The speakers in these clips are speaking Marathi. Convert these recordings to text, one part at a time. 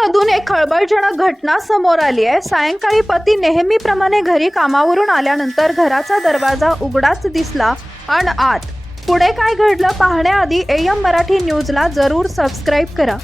पुणेमधून एक खळबळजनक घटना समोर आली आहे. सायंकाळी पती नेहमीप्रमाणे घरी कामावरून आल्यानंतर घराचा दरवाजा उघडाच दिसला आणि आत. पुढे काय घडलं पाहण्याआधी एम मराठी न्यूजला जरूर सबस्क्राईब करा.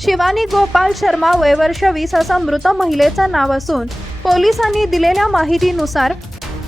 शिवानी गोपाल शर्मा वयवर्ष वीस असा मृत महिलेचं नाव असून पोलिसांनी दिलेल्या माहितीनुसार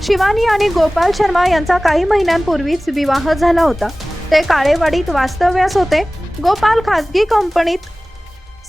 शिवानी आणि गोपाल शर्मा यांचा काही महिन्यांपूर्वीच विवाह झाला होता. ते काळेवाडीत वास्तव्यास होते. गोपाल खासगी कंपनीत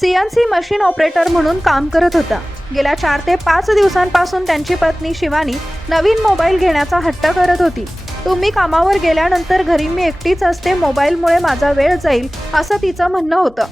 सीएनसी मशीन ऑपरेटर म्हणून काम करत होता. गेल्या चार ते पाच दिवसांपासून त्यांची पत्नी शिवानी नवीन मोबाईल घेण्याचा हट्ट करत होती. तुम्ही कामावर गेल्यानंतर घरी मी एकटीच असते मोबाईलमुळे माझा वेळ जाईल असं तिचं म्हणणं होतं.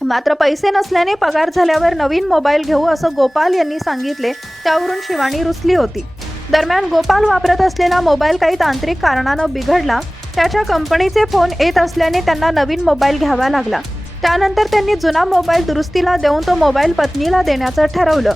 मात्र पैसे नसल्याने पगार झाल्यावर नवीन मोबाईल घेऊ असं गोपाल यांनी सांगितले त्यावरून शिवानी रुसली होती. दरम्यान गोपाल वापरत असलेला मोबाईल काही तांत्रिक कारणानं बिघडला त्याच्या कंपनीचे फोन येत असल्याने त्यांना नवीन मोबाईल घ्यावा लागला. त्यानंतर त्यांनी जुना मोबाईल दुरुस्तीला देऊन तो मोबाईल पत्नीला देण्याचं ठरवलं.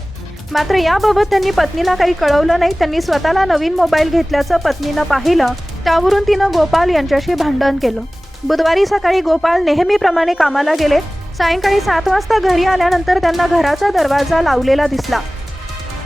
मात्र याबाबत त्यांनी पत्नीला काही कळवलं नाही. त्यांनी स्वतःला नवीन मोबाईल घेतल्याचं पत्नीनं पाहिलं. त्यावरून तिनं गोपाल यांच्याशी भांडण केलं. बुधवारी सकाळी गोपाल नेहमीप्रमाणे कामाला गेले. सायंकाळी सात वाजता घरी आल्यानंतर त्यांना घराचा दरवाजा लावलेला दिसला.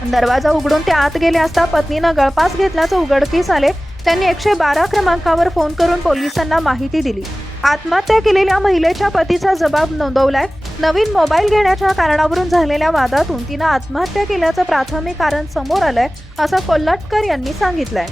दरवाजा उघडून ते आत गेले असता पत्नीनं गळपास घेतल्याचं उघडकीस आले. त्यांनी एकशे बारा क्रमांकावर फोन करून पोलिसांना माहिती दिली. आत्महत्या केलेल्या महिलेच्या पतीचा जबाब नोंदवलाय. नवीन मोबाईल घेण्याच्या कारणावरून झालेल्या वादातून तिनं आत्महत्या केल्याचं प्राथमिक कारण समोर आलंय असं कोल्हटकर यांनी सांगितलंय.